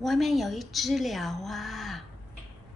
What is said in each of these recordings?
外面有一只鸟啊，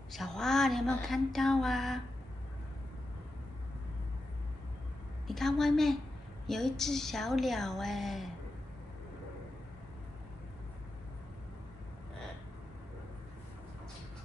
小花，你有没有看到啊？你看外面有一只小鸟哎，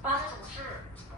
发生什么？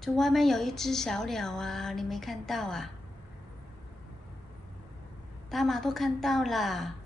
这外面有一只小鸟啊，你没看到啊？大马都看到了。